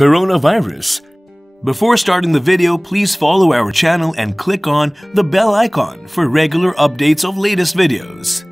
Coronavirus. Before starting the video, please follow our channel and click on the bell icon for regular updates of latest videos.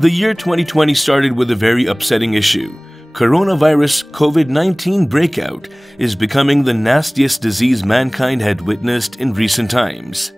The year 2020 started with a very upsetting issue. Coronavirus COVID-19 breakout is becoming the nastiest disease mankind had witnessed in recent times.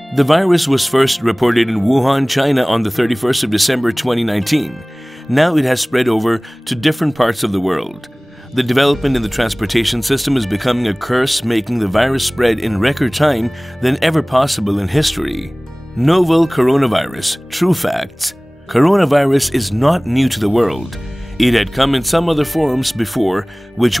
The virus was first reported in Wuhan, China on the 31st of December 2019. Now it has spread over to different parts of the world. The development in the transportation system is becoming a curse, making the virus spread in record time than ever possible in history. Novel coronavirus, true facts. Coronavirus is not new to the world. It had come in some other forms before, which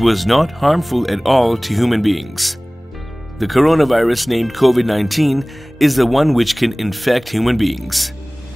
was not harmful at all to human beings. The coronavirus named COVID 19 is the one which can infect human beings.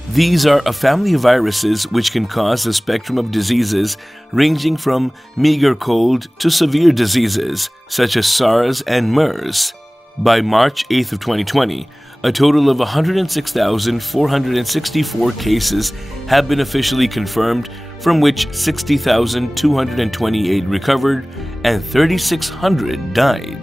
These are a family of viruses which can cause a spectrum of diseases ranging from meager cold to severe diseases such as SARS and MERS. By March 8th of 2020, a total of 106,464 cases have been officially confirmed, from which 60,228 recovered and 3,600 died.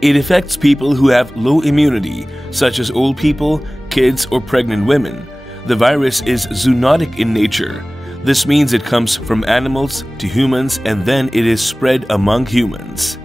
It affects people who have low immunity, such as old people, kids, or pregnant women. The virus is zoonotic in nature. This means it comes from animals to humans and then it is spread among humans.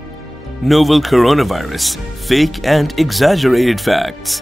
Novel coronavirus, fake and exaggerated facts.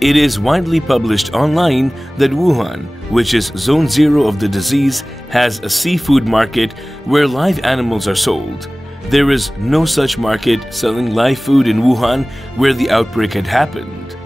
It is widely published online that Wuhan, which is zone zero of the disease, has a seafood market where live animals are sold. There is no such market selling live food in Wuhan where the outbreak had happened.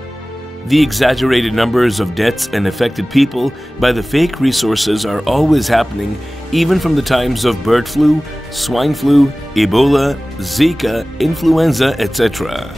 The exaggerated numbers of deaths and affected people by the fake resources are always happening even from the times of bird flu, swine flu, Ebola, Zika, influenza, etc.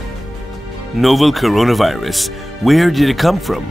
Novel coronavirus. Where did it come from?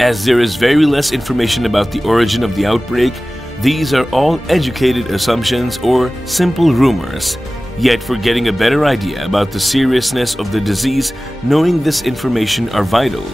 As there is very less information about the origin of the outbreak, these are all educated assumptions or simple rumors. Yet for getting a better idea about the seriousness of the disease, knowing this information are vital.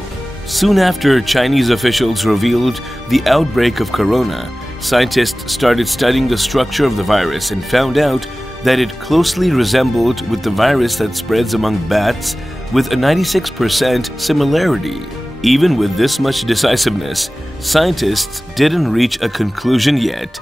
Soon after Chinese officials revealed the outbreak of corona, scientists started studying the structure of the virus and found out that it closely resembled with the virus that spreads among bats with a 96% similarity. Even with this much decisiveness, scientists didn't reach a conclusion yet.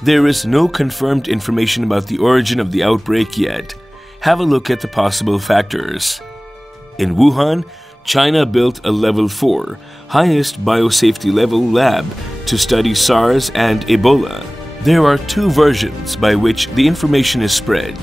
There is no confirmed information about the origin of the outbreak yet. Have a look at the possible factors. In Wuhan, China built a level 4, highest biosafety level lab to study SARS and Ebola. There are two versions by which the information is spread.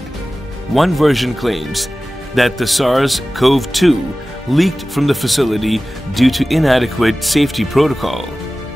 One version claims that the SARS-CoV-2 leaked from the facility due to inadequate safety protocol.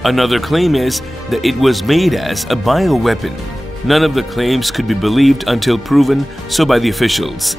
Another claim is that it was made as a bioweapon. None of the claims could be believed until proven so by the officials.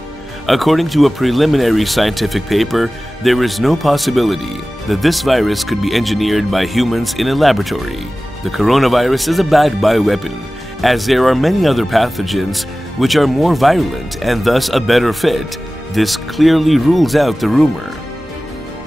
According to a preliminary scientific paper, there is no possibility that this virus could be engineered by humans in a laboratory. The coronavirus is a bad bioweapon, as there are many other pathogens which are more virulent and thus a better fit. This clearly rules out the rumor.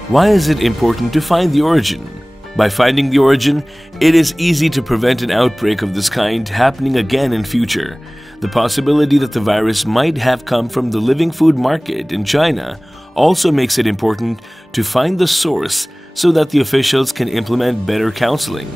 Why is it important to find the origin? By finding the origin, it is easy to prevent an outbreak of this kind happening again in future. The possibility that the virus might have come from the living food market in China also makes it important to find the source so that the officials can implement better counseling.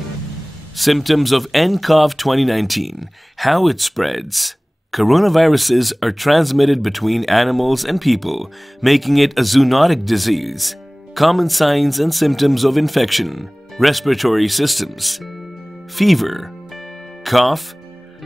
Symptoms of nCoV 2019 How it spreads. Coronaviruses are transmitted between animals and people, making it a zoonotic disease. Common signs and symptoms of infection respiratory systems, fever, cough,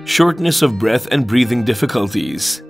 shortness of breath and breathing difficulties,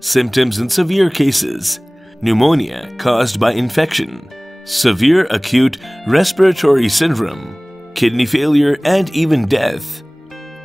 symptoms in severe cases, pneumonia caused by infection, severe acute respiratory syndrome, kidney failure, and even death.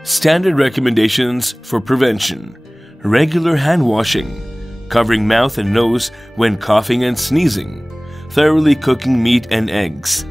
Standard recommendations for prevention regular hand washing, covering mouth and nose when coughing and sneezing, thoroughly cooking meat and eggs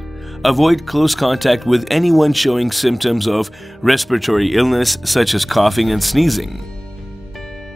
Avoid close contact with anyone showing symptoms of respiratory illness such as coughing and sneezing.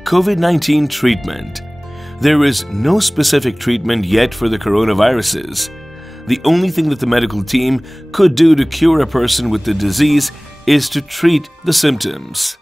COVID-19 treatment. There is no specific treatment yet for the coronaviruses. The only thing that the medical team could do to cure a person with the disease is to treat the symptoms.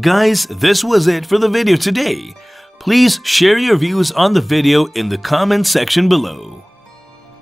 Guys, this was it for the video today. Please share your views on the video in the comment section below.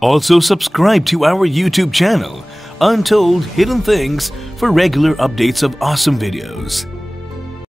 Also subscribe to our YouTube channel, Untold Hidden Things, for regular updates of awesome videos.